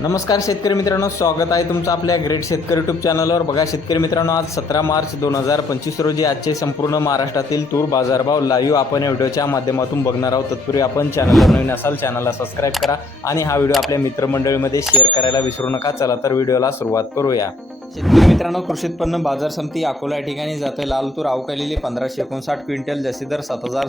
नमस्कार शेतकरी मित्रांनो स्वागत आहे तुमचं आपल्या ग्रेट शेतकरी यूट्यूब चॅनलवर बघा शेतकरी मित्रांनो आज सतरा मार्च दोन हजार पंचवीस रोजी आजचे संपूर्ण महाराष्ट्रातील तूर बाजारभाव लाईव्ह आपण या व्हिडिओच्या माध्यमातून बघणार आहोत. तत्पूर्वी आपण चॅनलवर नवीन असाल चॅनलला सबस्क्राईब करा आणि हा व्हिडिओ आपल्या मित्रमंडळीमध्ये शेअर करायला विसरू नका. चला तर व्हिडिओला सुरुवात करूया. शेतकरी मित्रांनो कृषी उत्पन्न बाजार समिती अकोला या ठिकाणी जाते. लाल तूर अवकालेली पंधराशे एकोणसाठ क्विंटल जास्ती दर सात हजार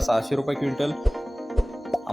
सहाशे रुपये क्विंटल.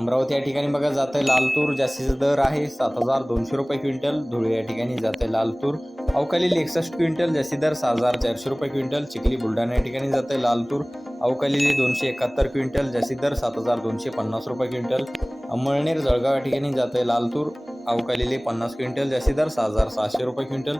अमरावती या ठिकाणी बघा जात आहे लालतूर जास्तीचा दर आहे सात हजार दोनशे रुपये क्विंटल. धुळे या ठिकाणी जात आहे लालतूर. अवकालील एकसष्ट क्विंटल जास्ती दर सहा हजार चारशे रुपये क्विंटल. चिखली बुलढाणा या ठिकाणी जात आहे लालतूर. अवकालेली दोनशे एकाहत्तर क्विंटल जास्ती दर सात हजार दोनशे पन्नास रुपये क्विंटल. अमळनेर जळगाव या ठिकाणी जात आहे लालतूर. अवकालीले पन्नास क्विंटल जास्ती दर सहा हजार सहाशे रुपये क्विंटल.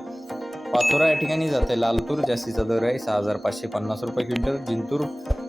पाथोरा या ठिकाणी जाते. लालतूर जास्तीचा दर आहे सहा हजार पाचशे पन्नास रुपये क्विंटल. जिंतूर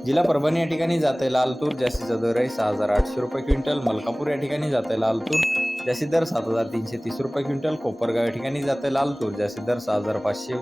जिल्हा परभणी या ठिकाणी जाते. लालतूर जास्तीचा दर आहे सहा हजार आठशे रुपये क्विंटल. मलकापूर या ठिकाणी जाते. लालतूर जास्तीत दर सात हजार तीनशे तीस रुपये क्विंटल. कोपरगाव या ठिकाणी जाते. लालतूर जास्तीत दर सहा हजार पाचशे